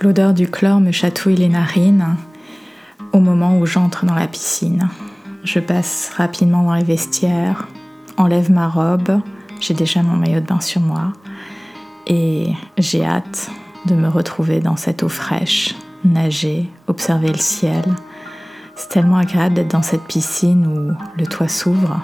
L'odeur du chlore me chatouille les narines au moment où j'entre dans la piscine. Je passe rapidement dans les vestiaires, enlève ma robe, j'ai déjà mon maillot de bain sur moi et j'ai hâte de me retrouver dans cette eau fraîche, nager, observer le ciel. C'est tellement agréable d'être dans cette piscine où le toit s'ouvre.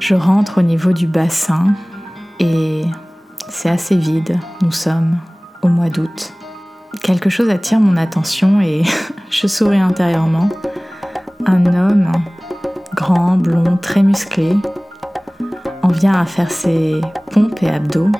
Je rentre au niveau du bassin et c'est assez vide. Nous sommes au mois d'août quelque chose attire mon attention et je souris intérieurement. Un homme grand, blond, très musclé en vient à faire ses pompes et abdos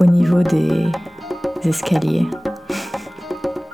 au niveau des escaliers.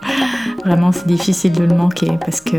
Vraiment, c'est difficile de le manquer parce que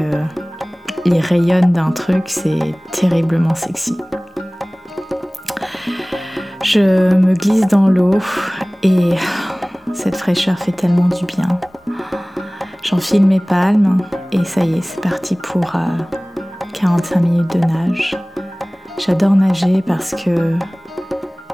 il rayonne d'un truc, c'est terriblement sexy. Je me glisse dans l'eau et cette fraîcheur fait tellement du bien. J'enfile mes palmes et ça y est, c'est parti pour 45 euh, minutes de nage. J'adore nager parce que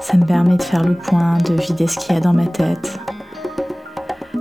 ça me permet de faire le point, de vider ce qu'il y a dans ma tête,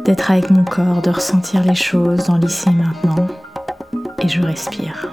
d'être avec mon corps, de ressentir les choses dans l'ici et maintenant. Et je respire.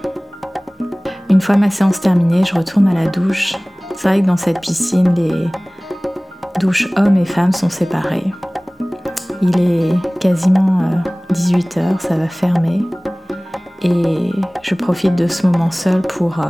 Une fois ma séance terminée, je retourne à la douche. C'est vrai que dans cette piscine, les douches hommes et femmes sont séparées. Il est quasiment 18h, euh, ça va fermer. Et je profite de ce moment seul pour euh,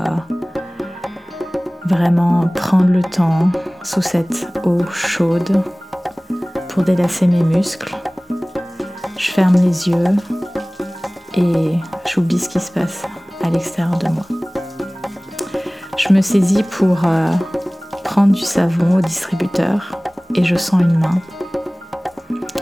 vraiment prendre le temps sous cette eau chaude pour délasser mes muscles. Je ferme les yeux et j'oublie ce qui se passe à l'extérieur de moi. Je me saisis pour euh, prendre du savon au distributeur et je sens une main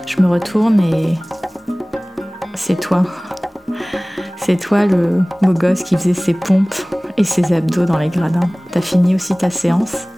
je me retourne et c'est toi. C'est toi le beau gosse qui faisait ses pompes et ses abdos dans les gradins. T'as fini aussi ta séance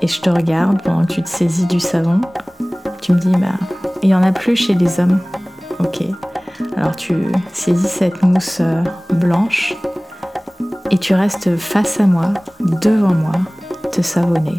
et je te regarde pendant que tu te saisis du savon. Tu me dis, bah, il y en a plus chez les hommes. Ok. Alors tu saisis cette mousse euh, blanche et tu restes face à moi, devant moi, te savonner.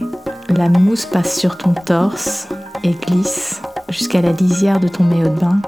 La mousse passe sur ton torse et glisse jusqu'à la lisière de ton maillot de bain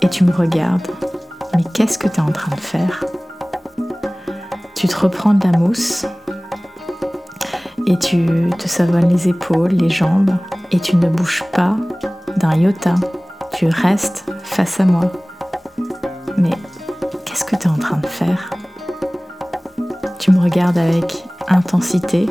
et tu me regardes. Mais qu'est-ce que tu es en train de faire? Tu te reprends de la mousse et tu te savonnes les épaules, les jambes et tu ne bouges pas d'un iota. Tu restes face à moi. Mais qu'est-ce que tu es en train de faire? Tu me regardes avec intensité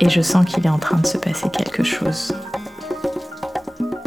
et je sens qu'il est en train de se passer quelque chose.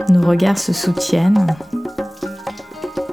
Nos regards se soutiennent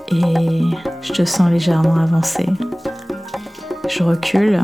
et je te sens légèrement avancer. Je recule,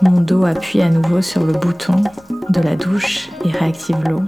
mon dos appuie à nouveau sur le bouton de la douche et réactive l'eau.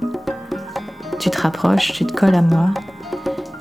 Tu te rapproches, tu te colles à moi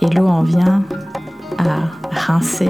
et l'eau en vient à rincer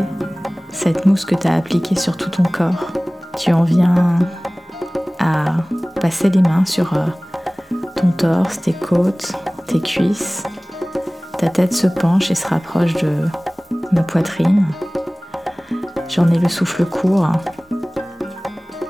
cette mousse que tu as appliquée sur tout ton corps. Tu en viens à passer les mains sur euh, ton torse, tes côtes, tes cuisses. Ta tête se penche et se rapproche de ma poitrine. J'en ai le souffle court.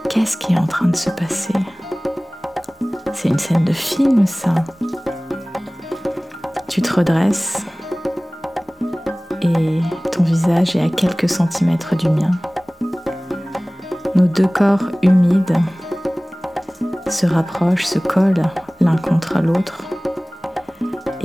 Qu'est-ce qui est en train de se passer? C'est une scène de film, ça. Tu te redresses et ton visage est à quelques centimètres du mien. Nos deux corps humides se rapprochent, se collent l'un contre l'autre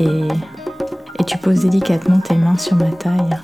et, tu poses délicatement tes mains sur ma taille.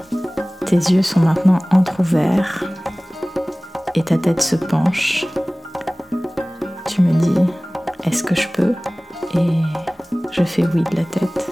Tes yeux sont maintenant entr'ouverts et ta tête se penche. Tu me dis, est-ce que je peux? Et je fais oui de la tête.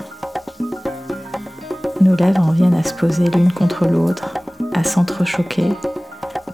Nos lèvres en viennent à se poser l'une contre l'autre, à s'entrechoquer,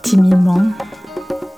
timidement,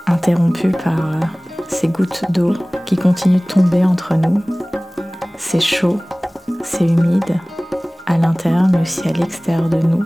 interrompues par euh, ces gouttes d'eau qui continuent de tomber entre nous. C'est chaud, c'est humide, à l'intérieur mais aussi à l'extérieur de nous.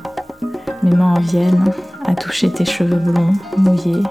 Mes mains en viennent à toucher tes cheveux blonds, mouillés,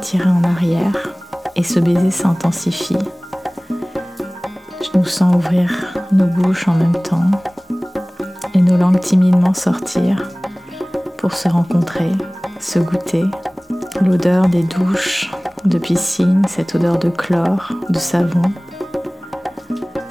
tirés en arrière, et ce baiser s'intensifie. Je nous sens ouvrir nos bouches en même temps et nos langues timidement sortir pour se rencontrer, se goûter. L'odeur des douches, de piscine, cette odeur de chlore, de savon,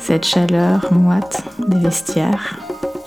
cette chaleur moite des vestiaires.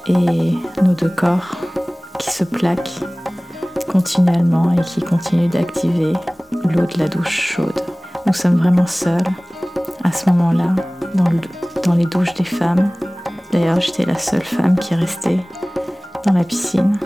et nos deux corps qui se plaquent continuellement et qui continuent d'activer l'eau de la douche chaude. Nous sommes vraiment seuls à ce moment-là dans, les douches des femmes. D'ailleurs, j'étais la seule femme qui restait dans la piscine.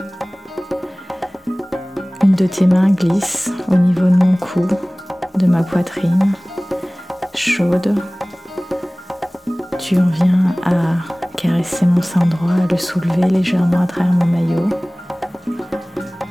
Une de tes mains glisse au niveau de mon cou, de ma poitrine, chaude. Tu en viens à caresser mon sein droit, à le soulever légèrement à travers mon maillot,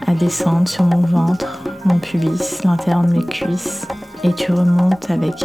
à descendre sur mon ventre, mon pubis, l'intérieur de mes cuisses, et tu remontes avec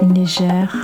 une légère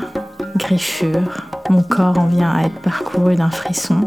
griffure. Mon corps en vient à être parcouru d'un frisson.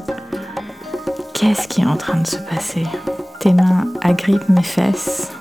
Qu'est-ce qui est en train de se passer? Tes mains agrippent mes fesses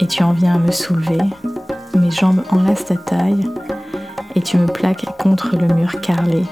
et tu en viens à me soulever. Mes jambes enlacent ta taille et tu me plaques contre le mur carrelé.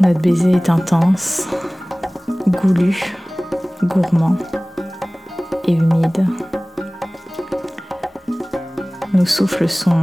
Notre baiser est intense, goulu, gourmand et humide. Nos souffles sont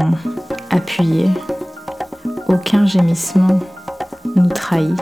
appuyés. Aucun gémissement nous trahit.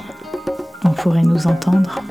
On pourrait nous entendre.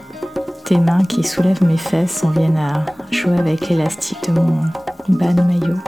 Tes mains qui soulèvent mes fesses en viennent à jouer avec l'élastique de mon bas de maillot.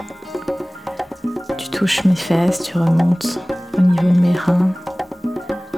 Tu touches mes fesses, tu remontes au niveau de mes reins,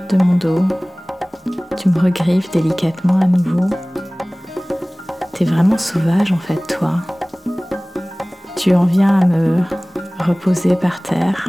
de mon dos. Tu me regriffes délicatement à nouveau. T'es vraiment sauvage en fait, toi. Tu en viens à me reposer par terre.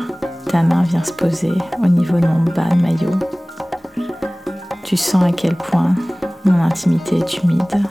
Ta main vient se poser au niveau de mon bas maillot. Tu sens à quel point mon intimité est humide,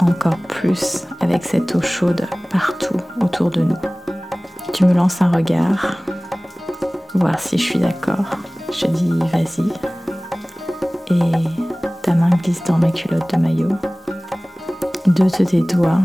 encore plus avec cette eau chaude partout autour de nous. Tu me lances un regard, voir si je suis d'accord. Je dis vas-y. Et ta main glisse dans ma culotte de maillot. Deux de tes doigts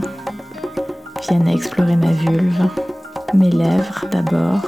viennent explorer ma vulve, mes lèvres d'abord,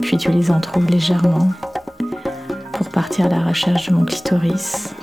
puis tu les entrouves légèrement pour partir à la recherche de mon clitoris.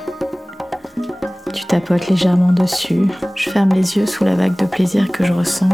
Tu tapotes légèrement dessus. Je ferme les yeux sous la vague de plaisir que je ressens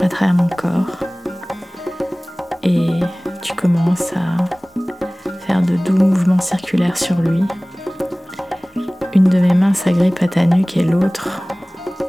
à travers mon corps. Commences à faire de doux mouvements circulaires sur lui. Une de mes mains s'agrippe à ta nuque et l'autre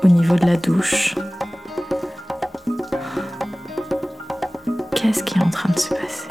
au niveau de la douche. Qu'est-ce qui est en train de se passer?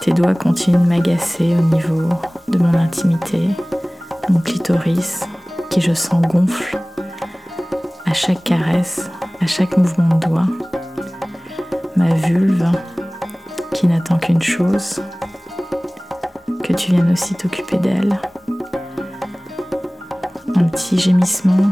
Tes doigts continuent de m'agacer au niveau de mon intimité, mon clitoris qui je sens gonfle à chaque caresse, à chaque mouvement de doigt, ma vulve n'attend qu'une chose, que tu viennes aussi t'occuper d'elle. Un petit gémissement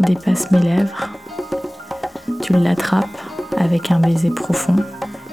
dépasse mes lèvres, tu l'attrapes avec un baiser profond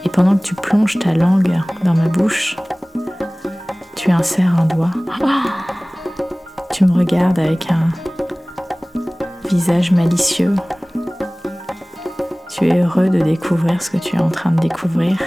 et pendant que tu plonges ta langue dans ma bouche, tu insères un doigt. Tu me regardes avec un visage malicieux. Tu es heureux de découvrir ce que tu es en train de découvrir.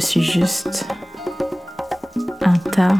Suis juste un tas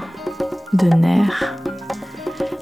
de nerfs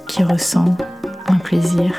qui ressent un plaisir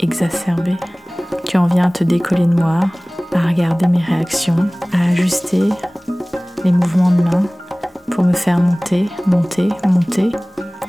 exacerbé. Tu en viens à te décoller de moi, à regarder mes réactions, à ajuster les mouvements de main pour me faire monter, monter, monter.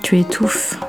Tu étouffes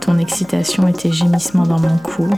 ton excitation et tes gémissements dans mon cou.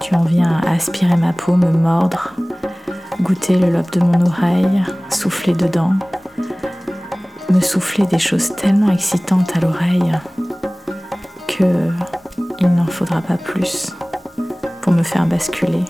Tu en viens à aspirer ma peau, me mordre, goûter le lobe de mon oreille, souffler dedans, me souffler des choses tellement excitantes à l'oreille que il n'en faudra pas plus pour me faire basculer.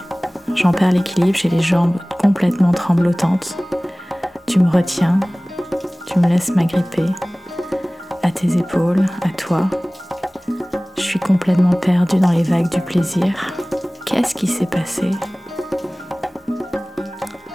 J'en perds l'équilibre, j'ai les jambes complètement tremblotantes. Tu me retiens, tu me laisses m'agripper à tes épaules, à toi. Je suis complètement perdue dans les vagues du plaisir. Qu'est-ce qui s'est passé?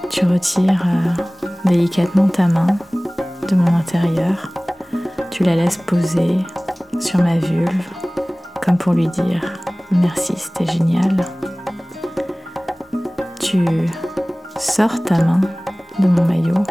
Tu retires euh, délicatement ta main de mon intérieur. Tu la laisses poser sur ma vulve, comme pour lui dire merci, c'était génial. Tu sors ta main de mon maillot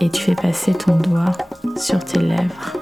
et tu fais passer ton doigt sur tes lèvres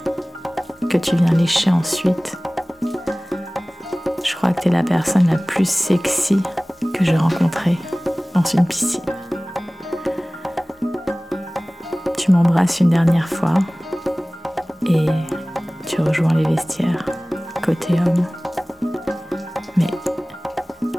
que tu viens lécher ensuite. Je crois que tu es la personne la plus sexy que j'ai rencontrée dans une piscine. Une dernière fois et tu rejoins les vestiaires, côté homme. Mais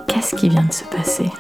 qu'est-ce qui vient de se passer?